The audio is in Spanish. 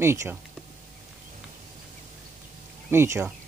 Micho. Micho.